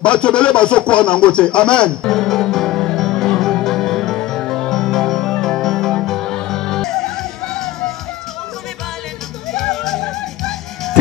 bato ebele bazo croire na yango te amen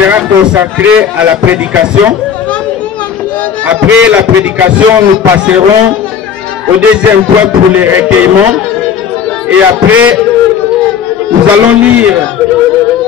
sera consacré à la prédication. Après la prédication, nous passerons au deuxième point pour les recueillements. Et après, nous allons lire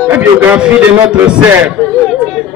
la biographie de notre sœur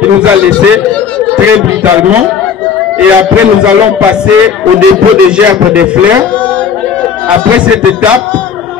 qui nous a laissé très brutalement. Et après, nous allons passer au dépôt des gerbes des fleurs. Après cette étape,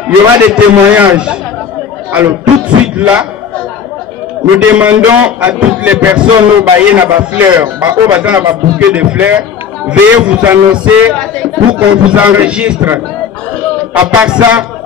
il y aura des témoignages. Alors, tout de suite là, nous demandons à toutes les personnes au baillé n'a pas fleurs, au bazar n'a bouquet de fleurs, veuillez vous annoncer pour qu'on vous enregistre. À part ça,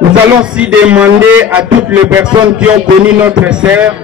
nous allons aussi demander à toutes les personnes qui ont connu notre serre,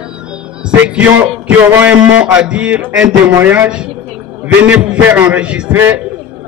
ceux qui, ont, qui auront un mot à dire, un témoignage, venez vous faire enregistrer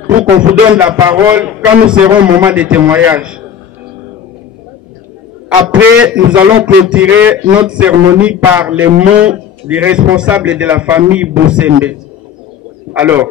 pour qu'on vous donne la parole quand nous serons au moment des témoignages. Après, nous allons clôturer notre cérémonie par les mots des responsables de la famille Boussembe. Alors,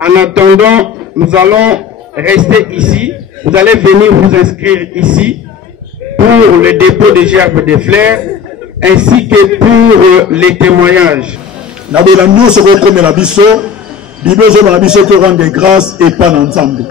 en attendant, nous allons rester ici. Vous allez venir vous inscrire ici pour le dépôt des gerbes des fleurs ainsi que pour euh, les témoignages. na bela nyonso kokomela biso bible ezobana biso torande grâce epa na nzambe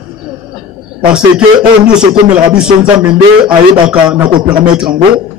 parce que oyo nyonso ekomelaka biso nzambe nde ayebaka na kopermettre yango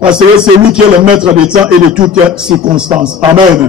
parce que c'est lui qui est le maître de temps et de toute circonstance amen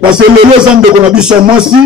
Parce que lelo eza ndeko na biso ya mwasi,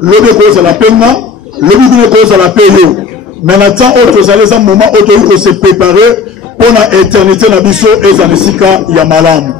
lobi ekozala mpe nga, lobi kuna ekozala mpe yo. Mais na temps oyo tozali eza moment oyo toyei kose prepare mpo na eternité na biso ezala esika ya malamu.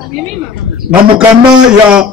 Na mokanda ya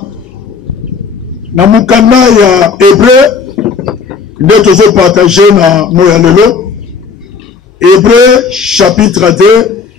na mokanda ya Hebreu nde tozopartage na moya lelo Hébreu chapitre 2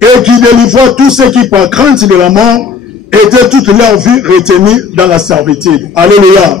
et qui délivra tous ceux qui, par crainte de la mort, étaient toute leur vie retenus dans la servitude. Alléluia.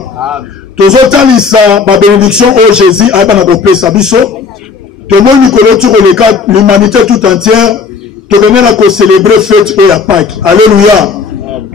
tozotalisa babénédiction oyo oh jésus ayeba na kopesa biso tomoni mikolo ti koleka l'humanité tout entière tokende na kocélébre fete oyo ya pake alleluya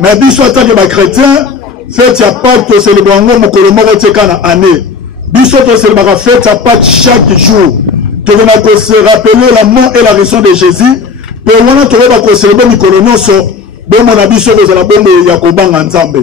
mais biso atake bachrétien fete ya pake tocélébre yango mokolo moko te ka na année biso toselebaka fete ya pate chaque jour tokenda kose rappeler la mort et la raison de jésus mpe wana tokoyeba koselebe mikolo nyonso bomona biso kozala bombe ya kobanga nzambe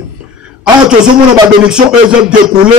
awa tozomona babénédiction oyo eza dekoule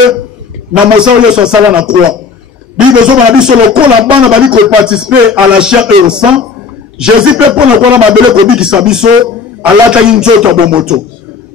na mosala nyonso asala na croix bible ezomona biso lokola bana bali koparticipe à la chair et au sang jésus mpe mpo na kwana mabele kobikisa biso alataki nzoto ya bomoto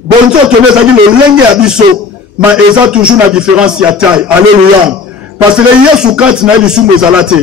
bonzoto nde ezalaki lolenge ya biso ma eza toujours na différence ya taille alleluia parce que yesu kati na ye lisumu ezala te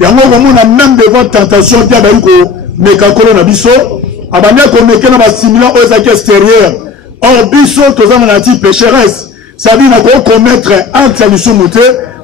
yango okomona même devant tentation te abali komeka nkolo na biso abandi akomeke na basimilan oyo ezalaki extérieur or biso toza na nati pécheresse cestadire nakoki commettre acte ya lisumu te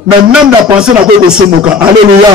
mais même na pensée nakoki kosomoka alleluia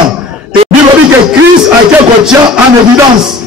ebilobi ke christ ake kotya en évidence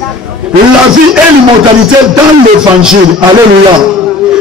la vie et l'immortalité dans l'évangile alleluia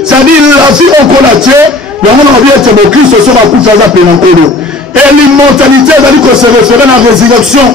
c'est-à-dire la vie okola te yango nalobi ete mokristo soki akufi aza pena nkolo et l'immortalité ezali kose refere na résurrection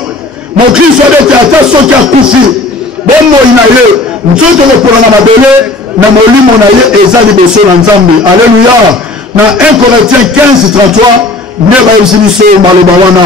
mokristo abeta ata soki akufi bomoi na ye nzoto kopona na mabele na molimo na ye eza liboso na nzambe aleluya na 1 corintien 1533 nde bayebisi biso maloba wana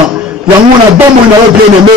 yango na bomoi na yo bien aime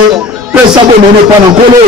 pesa bomoi na epai na nkolo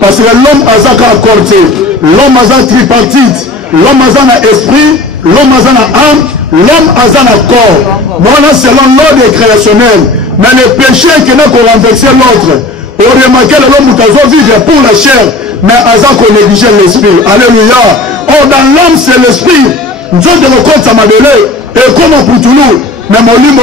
parce que l'homme aza kaka corte l'homme aza tripartite l'homme aza na esprit L'homme aza na âme, l'homme aza na corps. Mwana selon l'ordre créationnel. Mais le péché qui n'a qu'au renverser l'autre. Au remarquer l'homme moto azo vivre pour la chair, mais aza ko négliger l'esprit. Alléluia. Or dans l'homme c'est l'esprit. Nzoto ekokotisa mabele ekoma putulu na molimo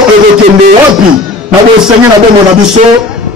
ekokende wapi na bosengi na bomo na biso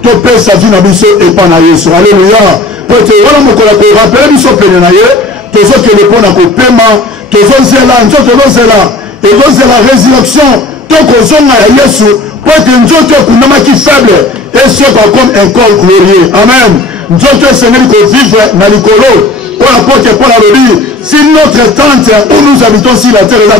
topesa vi na biso epa na yesu aleluya po ete wana mokolo ya korapele biso pene na ye tozokende mpo na kopema Tozozela nzoto lozela ekozela resurrection to kozonga ya Yesu mpo ete nzoto ekundamaki faible esekwa comme un corps glorieux. Amen. Nzoto esengeli kovivre na likolo mpo apôtre Paul alobi si notre tente où nous habitons si la terre eza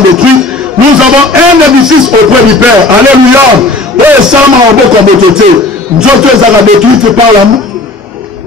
détruite nous avons un édifice auprès du Père. Alléluia. oyo esalama maboko ya moto te nzoto ezalaka détruite par la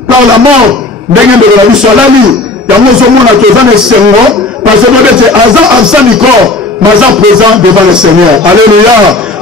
par la mort ndenge ndeko na biso alali yango ozomona toza na esengo parce que boyebete aza absent du corps mais aza présent devant le seigneur alleluia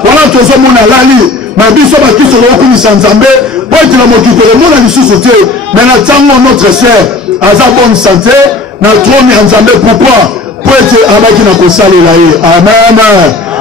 wana tozomona alali na biso bakristo tokokumisa nzambe mpo ete na mokili tokomona lisusu te me na ntango notre sœur aza bonne santé na trone ya nzambe pourkoi mpo ete abaki na kosalela ye amen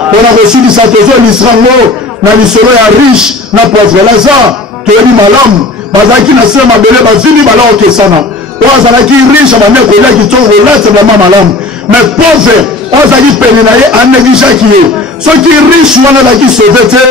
mpo na kosilisa tozolisrango na lisolo ya riche na pauvre lazare toyebi malamu bazalaki na se mabele bazwi mibale okesana oyo azalaki riche abandi kolia kitoko kolata bilamba malamu mais pauvre oyo azalaki pene na ye anegligeaki ye soki riche wana azalaki sauve te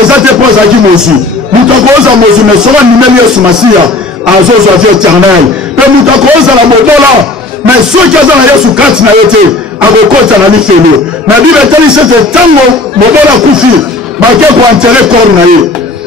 eza te mpo azalaki mozwi moto akoyoza mozwi mais soki andimeli yesu masiya azozwa vie éternel mpe moto akozala mobola mais soki aza na yesu kati na ye te akokota na lifelo na biblia etalisi ete ntango mobola akufi bake koantere corps na ye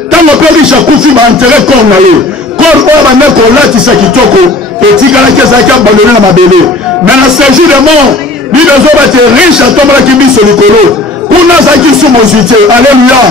ntango mpe riche akufi baentere corps na ye corps oyo abandaki kolatisa kitoko etikalaki ezalaki abandone na mabele me na sejour de mort bible ezoba te riche atombolaki miso likolo kuna azalaki su mozwi te alleluya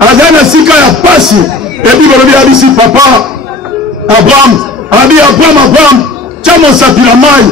azali na esika ya mpasi ebible olobi yabisi papa abraham abi abraham abraham tya mosapi na mai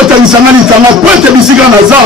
otangisa ngai litanga mpo ete bisika naza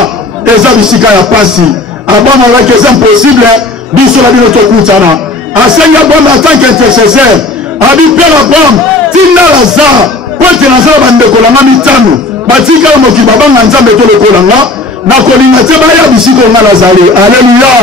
eza bisika ya mpasi abraham alobaki eza impossible biso na bino tokutana asengi abraham atanke intercesseur abi pere abraham tinda lazare mpo ete naza na bandeko na nga mitano batikala mokili babanga nzambe to lokola nga nakolinga te baya bisiko nga nazali aleluya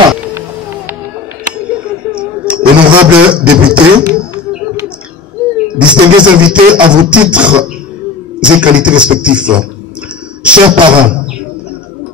honorable député distingués invités à vos titres et qualités respectifs chers parents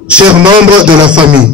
chers membres de la famille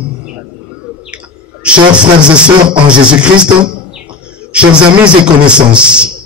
chers frères et sœurs en Jésus-Christ, chers amis et connaissances,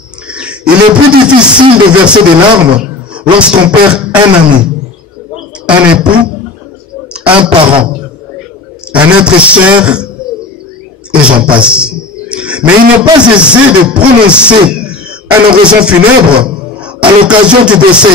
il est plus difficile de verser des larmes lorsqu'on perd un ami, un époux, un parent, un être cher, et j'en passe. Mais il n'est pas aisé de prononcer un oraison funèbre à l'occasion du décès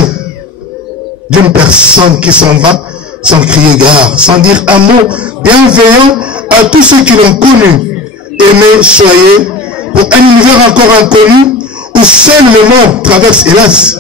d'une personne qui s'en va sans crier gare, sans dire un mot bienveillant à tous ceux qui l'ont connu. Aimé, soyez, pour un univers encore inconnu, où seul le mort traverse, hélas,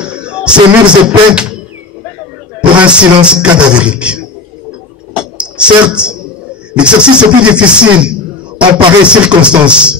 ses murs épais pour un silence cadavérique. Certes, l'exercice est plus difficile en pareille circonstances.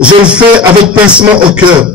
Je le fais avec pincement au cœur.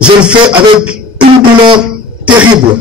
Je le fais avec une douleur terrible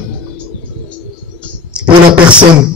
pour la personne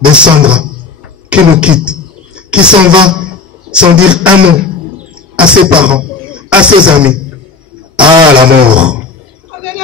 de Sandra qui nous quitte, qui s'en va sans dire un mot à ses parents, à ses amis. Ah, la mort.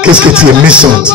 Qu'est-ce que tu es méchante.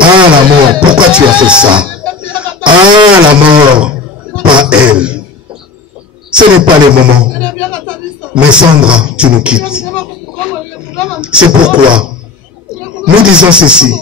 Ah, la mort. Pourquoi tu as fait ça Ah, la mort. Pas elle. Ce n'est pas le moment mais Sandra, tu nous quittes. C'est pourquoi nous disons ceci.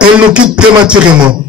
Elle nous quitte prématurément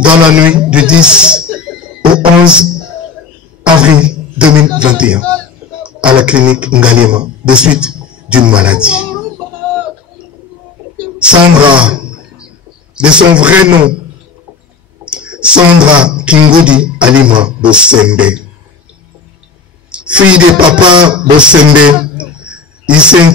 dans la nuit du 10 au 11 avril 2021 à la clinique Ngalema de suite d'une maladie. Sandra, de son vrai nom, Sandra Kingodi Alima Bosembe fille de papa Bosembe,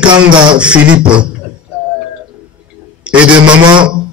Kanga Philippe, et de maman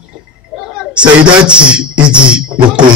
Saïdati Idi Mokombe.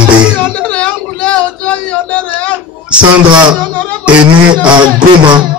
Sandra est née à Goma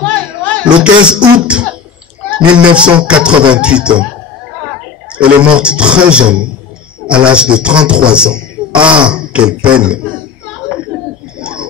le 15 août 1988. Elle est morte très jeune, à l'âge de 33 ans. Ah, quelle peine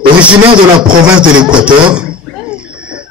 Originaire de la province de l'Équateur,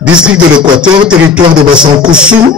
district de l'Équateur, territoire de Bassan Koussou,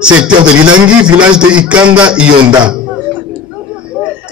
secteur de l'Ilangi, village de Ikanga, Yonda.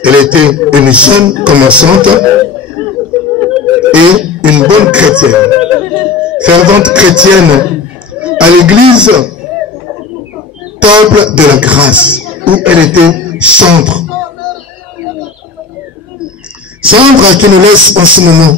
Elle était une jeune commerçante et une bonne chrétienne, fervente chrétienne à l'église Temple de la Grâce, où elle était chambre. Chambre qui nous laisse en ce moment,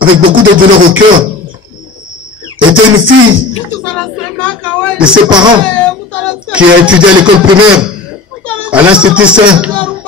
avec beaucoup de douleur au cœur, était une fille de ses parents qui a étudié à l'école primaire à l'Institut Saint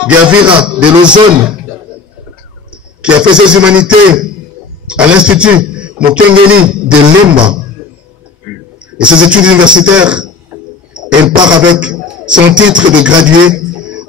Gavira de l'Ozone, qui a fait ses humanités à l'Institut Mokengeli de Limba. Et ses études universitaires, elle part avec son titre de gradué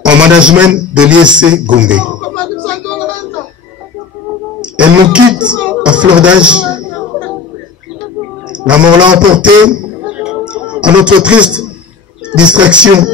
en management de l'ISC Gombe. Elle nous quitte à fleur d'âge la mort l'a emporté à notre triste distraction.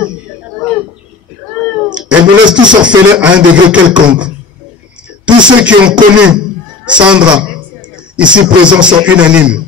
Elle nous laisse tous orphelins à un degré quelconque. Tous ceux qui ont connu Sandra, ici présents, sont unanimes.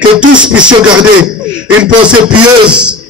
Que tous puissions garder une pensée pieuse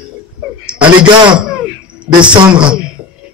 à l'égard de Sandra,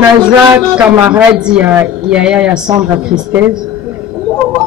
naza camarade ya yaya ya sandra christeve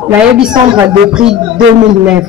nayebi sandra depuis 2009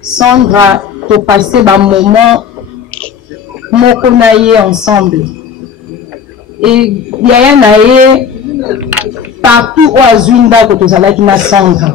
sandra topasse bamoment moko na ye ensemble e yaya na ye partout oyo azwi ndako tozalaki na sandra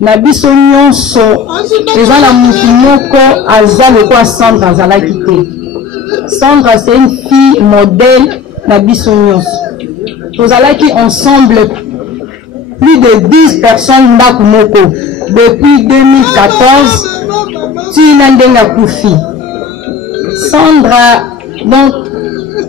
na biso nyonso eza na motu moko aza lokola sandre azalaki te sandre c'est une fille modèle na biso nyonso tozalaki ensemble plus de 10 personnes ndako moko depuis 2014 tina ndenge akufi sandra donc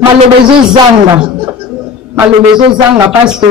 maloba ezozanga maloba ezozanga parce que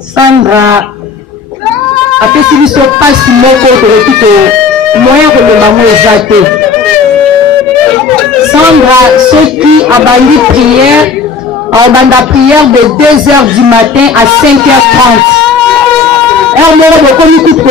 Sandra apesi biso pasi moko tokoki ko moyen kolomba ngo eza te Sandra soki abandi prière aobanda prière de 2 heures du matin à 5 heures 30 heure moko bokomi kutu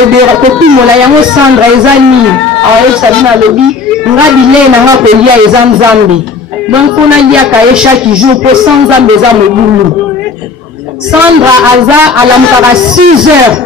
kotumola yango Sandra eza nini aoyebisa bino alobi nga bilei na nga kolia eza nzambe Donc on a liaka ye chaque jour po sans nzambe eza mobulu. Sandra aza alamukaka 6 heures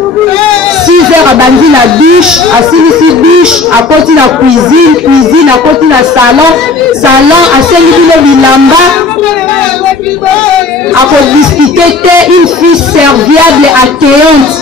6 heures abandi na douche asilisi douche akoti na cuisine cuisine akoti na salon salon asengi bino bilamba akodispute te une fille serviable accueillante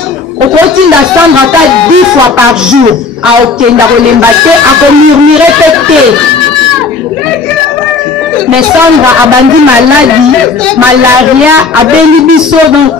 okotinda sandra ata 10 fois par jour aokenda kolemba te akomurmure mpe te mais sandra abandi maladi malaria abeli biso donc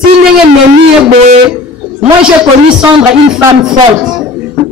ti ndenge memi ye boye moi je connu sandra une femme forte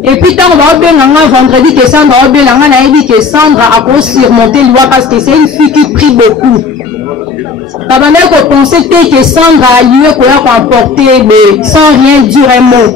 epuis ntango baobenga nga vendredi ke sandra aobenga nga nayebi ke sandra akosurmonte liwa parce que c'est une fille qui prie beaucoup Babandaki ko penser te que Sandra aliwe koya ko emporter be sans rien dire un mot.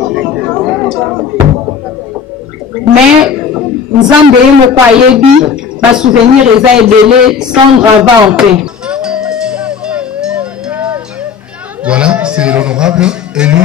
Mais Nzambe ye moko ayebi ba souvenir eza ebele Sandra va en paix. Voilà, c'est l'honorable élu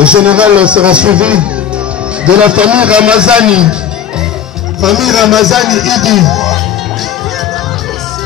Le général sera suivi de la famille Ramazani. Famille Ramazani Idi.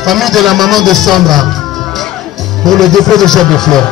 Famille de la maman de Sandra. Pour le dépôt de chef de fleurs.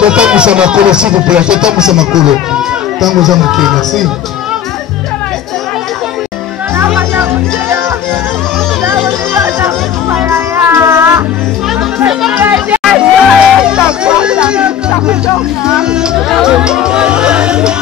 totambusa makolo s'il vous plaît totambusa makolo ntango oza moke merci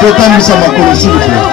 totambisa makolo silikola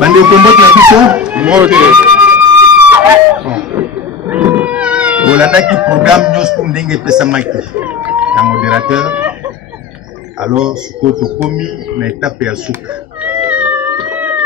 bandeko mbote na biso mbote bolandaki programme nyonso ndenge epesamaki na modérateur alors sikoyo tokomi na etape ya suka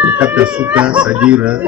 etape ya suka c'est-à-dire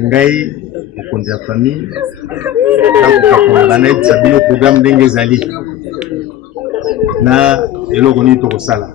ngai mokonzi ya famille nakokakola banayebisa bino programme ndenge ezali na eloko nini tokosala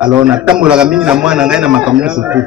alors natambolaka mingi na mwana ngai na makambo nyonso tu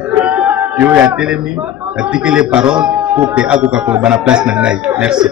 yo oyo atelemi natikeli ye parole po ke akoka koloba na place na ngai merci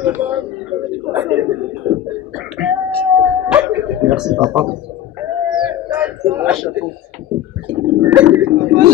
merci papa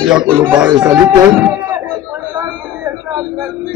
ya koloba ezali te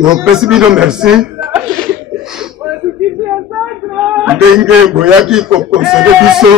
topesi bino merci ndenge boyaki kokonsole biso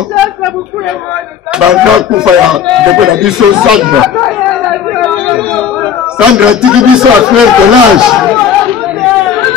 banda kufa ya ndeko na biso sandra sandra atiki biso affaire de lage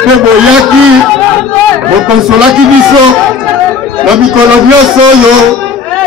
mpe boyaki bokonsolaki biso na mikolo nyonso oyo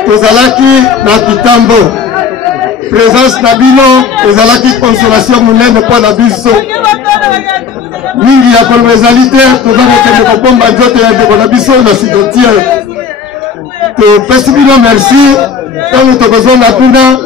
tozalaki na kitambo presence na bino ezalaki consolation monene mpo na biso mingi ya koloba ezali te toza kokende kobomba nzoto ya ndeko na biso na cimetiere topesi bino merci ntango tokozonga kuna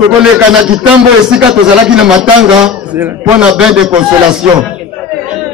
tokoleka na kitambo esika tozalaki na matanga mpo na bain de consolation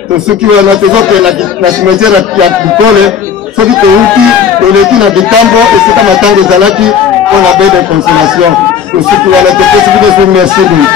tosuki wana tozokenda na cimetiere ya bikole soki touti toleki na bitambo esika matango ezalaki mpo na bede consolation tosuki wana topesi biso merci bino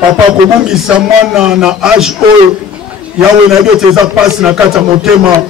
papa kobungisa mwana na age oyo yawe nayebi ete eza mpasi na kati ya motema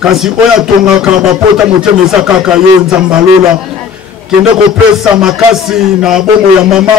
kasi oyo atongaka bapota motema eza kaka yo nzambalola kende kopesa makasi na bomo ya mama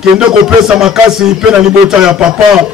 kende kopesa makasi mpe na libota ya papa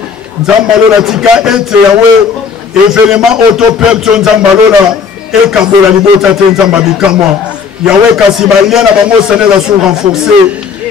nzambe alola tika ete yawe evenema oyo topepto nzambe alola ekabola libota te nzambe abikamwa yawe kasi balia na bango sene eza sur renforce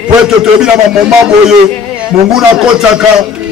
mpo ete toyebi na bamoma boye monguna akotaka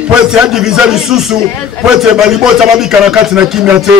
mpo ete adivise lisusu mpo ete balibota babika na kati na kimia te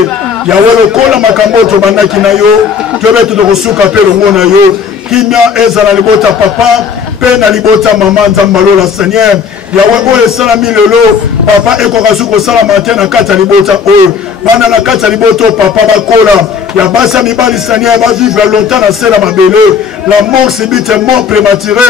yawe lokola makambo oyo tobandaki na yo toyebi ete tokosuka mpe elongo na yo kimia ezala libota papa mpe na libota mama nzambe alola seigneur yawe oyo esalami lelo papa ekoka soki kosalama te na kati ya libota oyo bana na kati ya libota oyo papa bakola ya basi ya mibali seigneur bavivre longtemps na se na mabele la mort sibite mort prématuré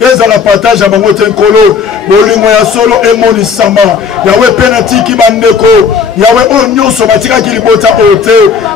ezala partage ya bango te nkolo bolingo ya solo emonisama yawe mpe natiki bandeko yawe oyo nyonso batikaki libota oyo te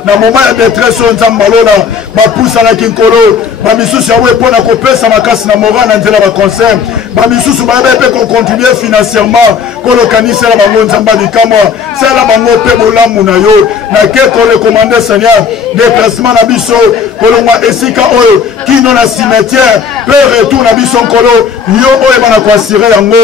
na moma ya detresse oyo nzambe balola bapusanaki nkolo bamisusu yawe mpo na kopesa makasi na moral na nzela baconseil bamisusu bayebai mpe kocontribue financièrement kolokanisela bango nzambe likamwa sala bango mpe bolamu na yo nake korekomande seigneur deplacement na biso kolongwa esika oyo kino na cimetière mpe retour na biso nkolo yo oyeba na koasire yango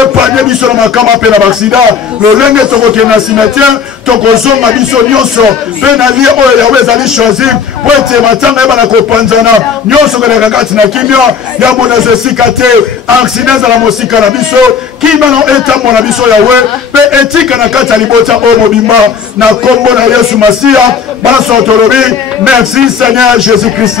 epane biso na makama mpe na baksida lolenge tokokende na cimetière tokozonga biso nyonso mpe na lie oyo yango ezali choisir mpo ete matanga yeba na kopanzana nyonso keleka kati na kimia ya monazo esika te aksida ezala mosika na biso kimia na etambwa na biso yawe mpe etika na kati ya libota oyo mobimba na nkombo na yesu masiya banso tolobi merci seigneur jésus christ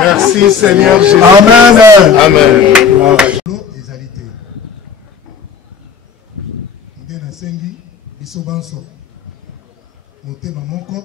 merci seigneur jésus amen amen ezali te nde nasengi biso banso motema moko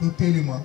totelema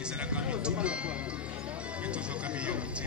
ezalaka mituna etozwaka miyoki te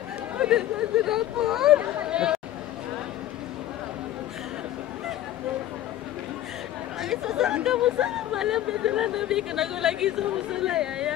ezalaka mosala malamu ezala na bika na kolakisa mosala yaya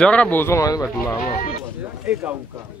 Zara bozo na bato mama. Ekauka.